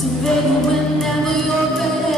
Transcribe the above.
So baby, whenever you're ready